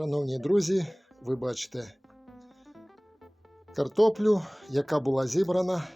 Шановні друзі, ви бачите картоплю, яка була зібрана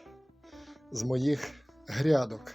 з моїх грядок.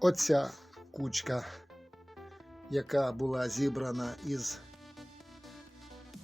Оця кучка, яка була зібрана із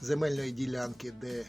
земельної ділянки, де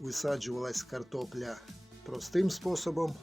висаджувалась картопля простим способом.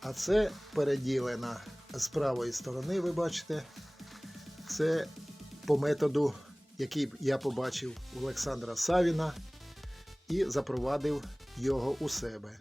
А це переділена з правої сторони, ви бачите, це по методу, який я побачив у Олександра Савіна і запровадив його у себе.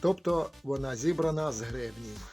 Тобто вона зібрана з гребнів.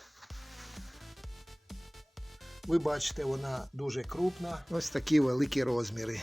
Ви бачите, вона дуже крупна. Ось такі великі розміри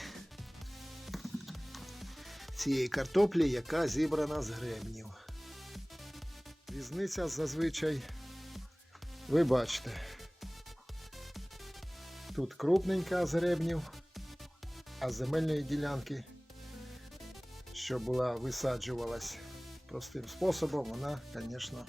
цієї картоплі, яка зібрана з гребнів. Різниця зазвичай, ви бачите, тут крупненька з гребнів, а земельної ділянки, що була висаджувалась простим способом, вона, звісно,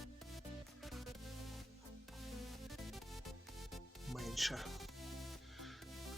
менша.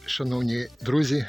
Шановні друзі,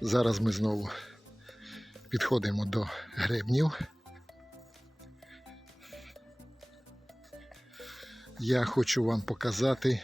зараз ми знову підходимо до гребнів. Я хочу вам показати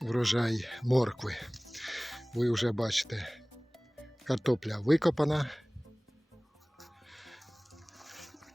врожай моркви. Ви вже бачите, картопля викопана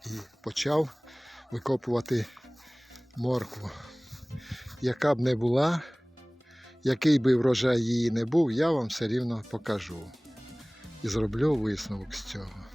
і почав викопувати моркву. Яка б не була, який би врожай її не був, я вам все рівно покажу і зроблю висновок з цього.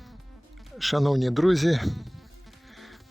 Шановні друзі,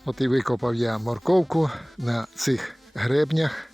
от і викопав я морковку на цих гребнях.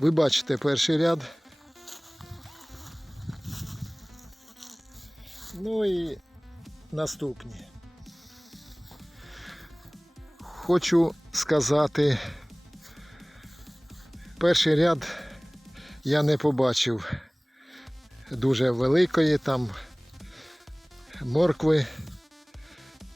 Ви бачите перший ряд. Ну і наступні. Хочу сказати, перший ряд я не побачив дуже великої там моркви,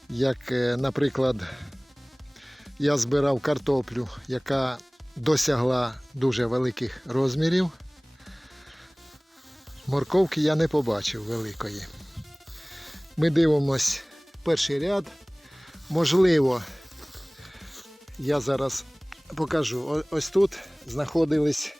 як, е, наприклад, я збирав картоплю, яка досягла дуже великих розмірів. Морковки я не побачив великої. Ми дивимось перший ряд. Можливо, я зараз покажу. Ось тут знаходились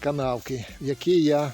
канавки, в які я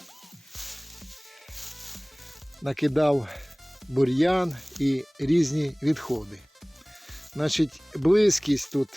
накидав бур'ян і різні відходи. Значить, близькість тут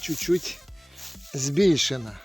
чуть-чуть збільшена.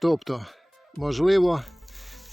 Тобто, можливо,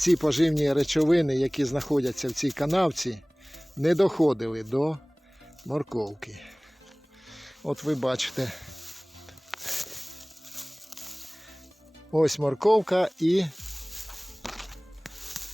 ці поживні речовини, які знаходяться в цій канавці, не доходили до морковки. От ви бачите. Ось морковка і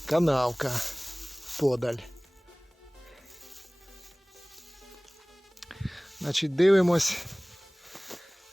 канавка подаль. Значить, дивимось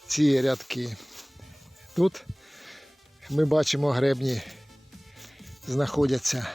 ці рядки. Тут ми бачимо гребні знаходяться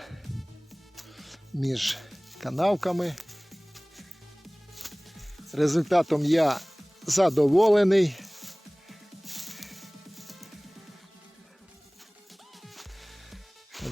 між канавками. Результатом я задоволений.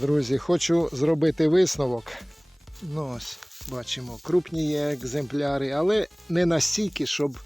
Друзі, хочу зробити висновок. Ну ось, бачимо, крупні є екземпляри, але не настільки, щоб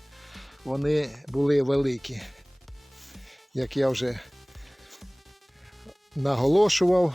вони були великі. Як я вже наголошував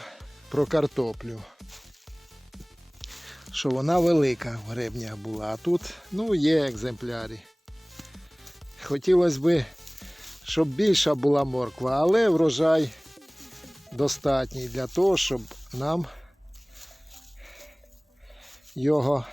про картоплю. Що вона велика в гребнях була, а тут ну, є екземпляри. Хотілося б, щоб більша була морква, але врожай достатній для того, щоб нам його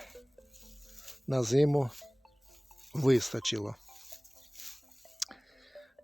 на зиму вистачило.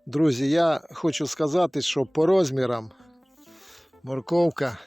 Друзі, я хочу сказати, що по розмірам морковка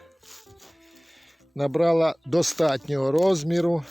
набрала достатнього розміру,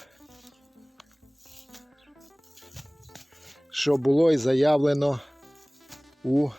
що було і заявлено у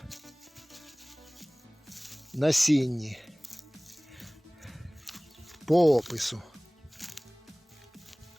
насінні по опису.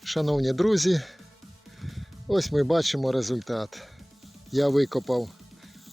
Шановні друзі, ось ми бачимо результат. Я викопав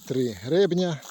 три гребня.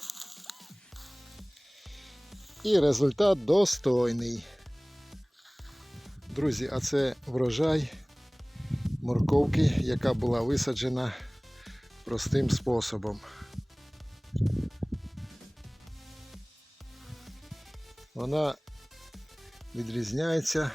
І результат достойний. Друзі, а це врожай морковки, яка була висаджена простим способом. Вона відрізняється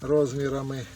розмірами.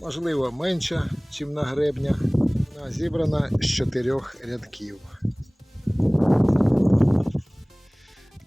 Можливо, менша, ніж на гребнях. Вона зібрана з чотирьох рядків.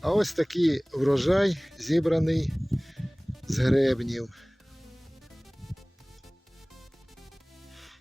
А ось такий врожай зібраний з гребнів.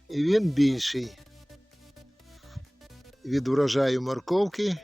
І він більший від врожаю морковки,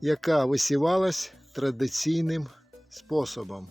яка висівалась традиційним способом.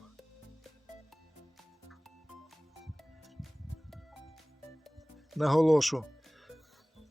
Наголошу,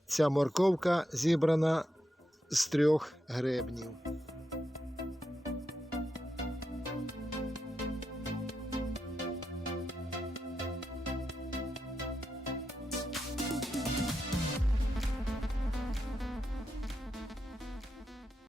ця морковка зібрана з трьох гребнів.